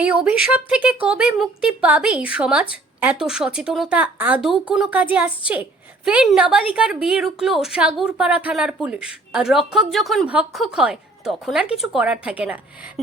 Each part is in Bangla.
এই অভিশাপ থেকে কবে মুক্তি পাবে এই সমাজ? এত সচেতনতা আদৌ কোনো কাজে আসছে? ফের নাবালিকার বিয়ে রুকলো সাগরপাড়া থানার পুলিশ। আর রক্ষক যখন ভক্ষক হয়, তখন আর কিছু করার থাকে না।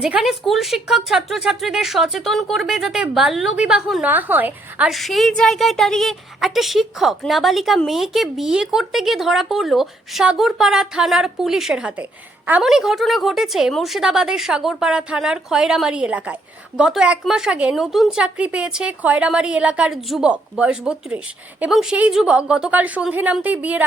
যেখানে স্কুল শিক্ষক ছাত্রছাত্রীদের সচেতন করবে যাতে বাল্যবিবাহ না হয়, আর সেই জায়গায় দাঁড়িয়ে একটা শিক্ষক, নাবালিকা মেয়েকে বিয়ে করতে গিয়ে ধরা পড়ল সাগরপাড়া থানার পুলিশের হাতে। এমনই ঘটনা ঘটেছে মুর্শিদাবাদের সাগরপাড়া থানার খয়রামারি এলাকায়। গত এক মাস আগে নতুন চাকরি পেয়েছে খয়রামারি এলাকার যুবক, বয়স বত্রিশ। এবং সেই যুবক গতকাল সন্ধে নামতেই বিয়ের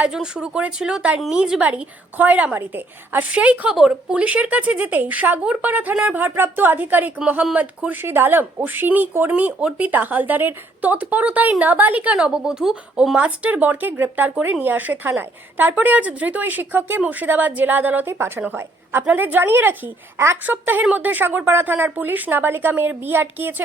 আয়োজন শুরু করেছিল তার নিজ বাড়ি খয়রামারিতে। আর সেই খবর পুলিশের কাছে যেতেই সাগরপাড়া থানার ভারপ্রাপ্ত আধিকারিক মোহাম্মদ খুরশিদ আলম ও সিনি কর্মী অর্পিতা হালদারের তৎপরতায় নাবালিকা নববধূ ও মাস্টার বরকে গ্রেপ্তার করে নিয়ে আসে থানায়। তারপরে আজ ধৃত এই শিক্ষককে মুর্শিদাবাদ জেলা আদালতে পাঠানো হয়। আপনাদের জানিয়ে রাখি, এক সপ্তাহের মধ্যে সাগরপাড়া থানার পুলিশ নাবালিকা মেয়ের বিয়ে আটকিয়েছে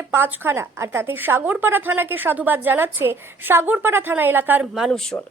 পাঁচখানা, আর তাতে সাগরপাড়া থানাকে সাধুবাদ জানাচ্ছে সাগরপাড়া থানা এলাকার মানুষজন।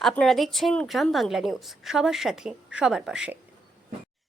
আপনারা দেখছেন গ্রাম বাংলা নিউজ, সবার সাথে, সবার পাশে।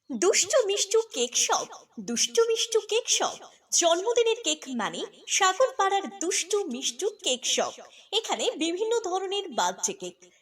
দুষ্টু Mishtu cake shop, Dushtu Mishtu cake shop. জন্মদিনের কেক মানে সাগর পাড়ার দুষ্টু মিষ্টু কেক শপ। এখানে বিভিন্ন ধরনের বার্থডে কেক।